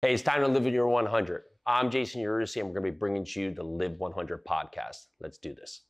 Hey, it's time to live in your 100. I'm Jason Yarusi, and we're going to be bringing to you the Live 100 podcast. Let's do this.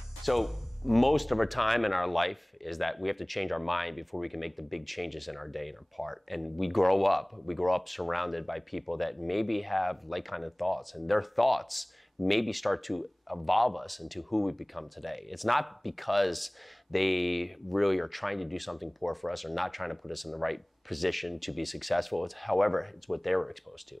So, most of our time in our life is that we have to change our mind before we can make the big changes in our day and our part. And we grow up, we grow up surrounded by people that maybe have like kind of thoughts, and their thoughts maybe start to evolve us into who we become today. It's not because they really are trying to do something poor for us or not trying to put us in the right position to be successful. It's however, it's what they were exposed to,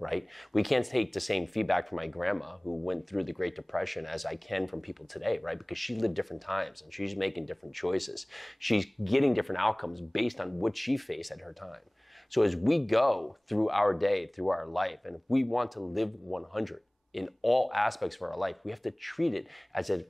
right? We can't take the same feedback from my grandma who went through the Great Depression as I can from people today, right? Because she lived different times and she's making different choices. She's getting different outcomes based on what she faced at her time. So as we go through our day, through our life, and if we want to live 100, in all aspects of our life. We have to treat it as if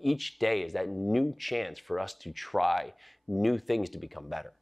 each day is that new chance for us to try new things to become better.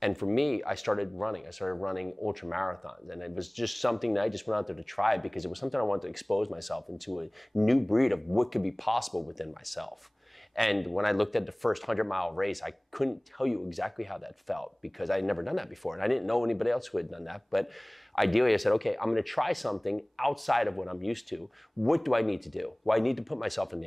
And for me, I started running. I started running ultra marathons. And it was just something that I just went out there to try because it was something I wanted to expose myself into a new breed of what could be possible within myself. And when I looked at the first 100 mile race, I couldn't tell you exactly how that felt because I had never done that before. And I didn't know anybody else who had done that. But ideally, I said, okay, I'm going to try something outside of what I'm used to. What do I need to do? Well, I need to put myself in the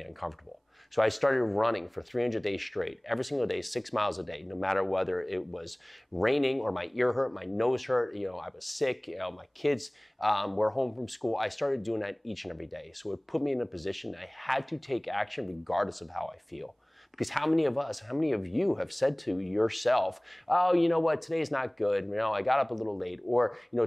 uncomfortable. So I started running for 300 days straight, every single day, six miles a day, no matter whether it was raining or my ear hurt, my nose hurt, you know, I was sick, you know, my kids um, were home from school. I started doing that each and every day. So it put me in a position that I had to take action regardless of how I feel. Because how many of us, how many of you have said to yourself, oh, you know what, today's not good. You know, I got up a little late, or, you know,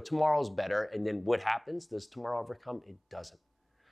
tomorrow's better. And then what happens? Does tomorrow ever come? It doesn't.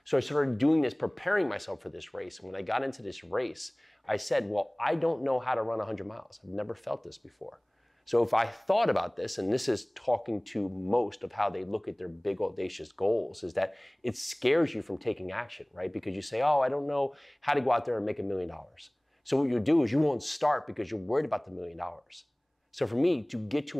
So I started doing this, preparing myself for this race. And when I got into this race, I said, well, I don't know how to run 100 miles. I've never felt this before. So if I thought about this, and this is talking to most of how they look at their big audacious goals, is that it scares you from taking action, right? Because you say, oh, I don't know how to go out there and make a million dollars. So what you do is you won't start because you're worried about the million dollars. So for me to get to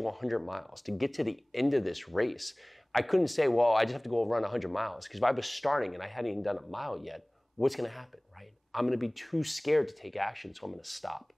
100 miles, to get to the end of this race, I couldn't say, well, I just have to go run 100 miles. Because if I was starting and I hadn't even done a mile yet, what's going to happen, right? I'm going to be too scared to take action, so I'm going to stop.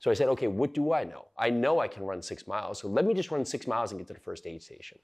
So I said, okay, what do I know? I know I can run six miles, so let me just run six miles and get to the first aid station.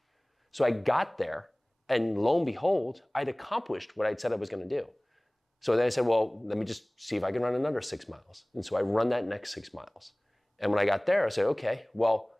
So I got there, and lo and behold, I'd accomplished what I'd said I was going to do. So then I said, well, let me just see if I can run another six miles. And so I run that next six miles. And when I got there, I said, okay, well,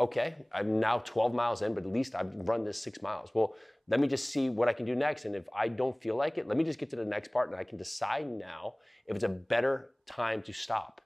okay, I'm now 12 miles in, but at least I've run this six miles. Well, let me just see what I can do next. And if I don't feel like it, let me just get to the next part and I can decide now if it's a better time to stop.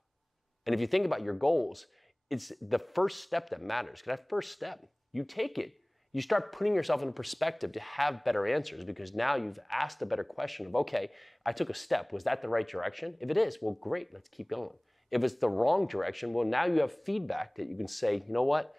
And if you think about your goals, it's the first step that matters. Because that first step, you take it. You start putting yourself in perspective to have better answers because now you've asked a better question of, okay, I took a step. Was that the right direction? If it is, well, great, let's keep going. If it's the wrong direction, well, now you have feedback that you can say, you know what?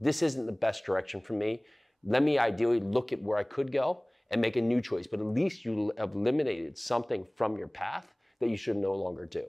This isn't the best direction for me. Let me ideally look at where I could go and make a new choice. But at least you have eliminated something from your path that you should no longer do.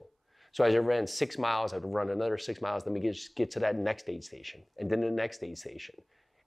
So as I ran six miles, I would run another six miles, then we get, get to that next aid station, and then the next aid station.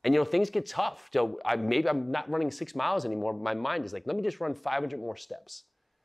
And you know, things get tough. So I, maybe I'm not running six miles anymore. My mind is like, let me just run 500 more steps.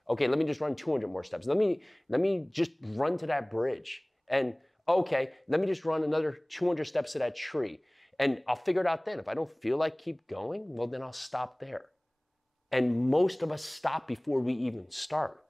Okay, let me just run 200 more steps. Let me, let me just run to that bridge. And okay, let me just run another 200 steps to that tree. And I'll figure it out then. If I don't feel like keep going, well, then I'll stop there. And most of us stop before we even start.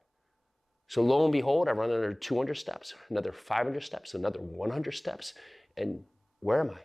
So lo and behold, I run another 200 steps, another 500 steps, another 100 steps. And where am I?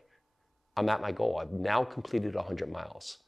I'm at my goal. I've now completed 100 miles.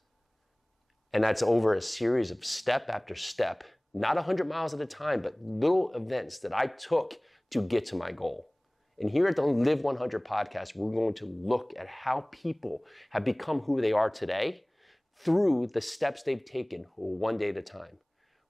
And that's over a series of step after step, not 100 miles at a time, but little events that I took to get to my goal. And here at the Live 100 podcast, we're going to look at how people have become who they are today through the steps they've taken one day at a time,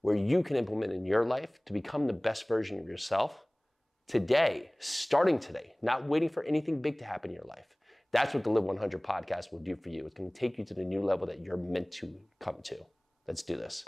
where you can implement in your life to become the best version of yourself today, starting today, not waiting for anything big to happen in your life. That's what the Live 100 podcast will do for you. It's going to take you to the new level that you're meant to come to. Let's do this.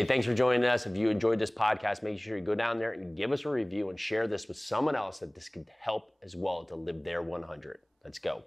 Hey, thanks for joining us. If you enjoyed this podcast, make sure you go down there and give us a review and share this with someone else that this could help as well to live their 100. Let's go.